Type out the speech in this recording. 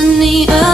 on the inhibition.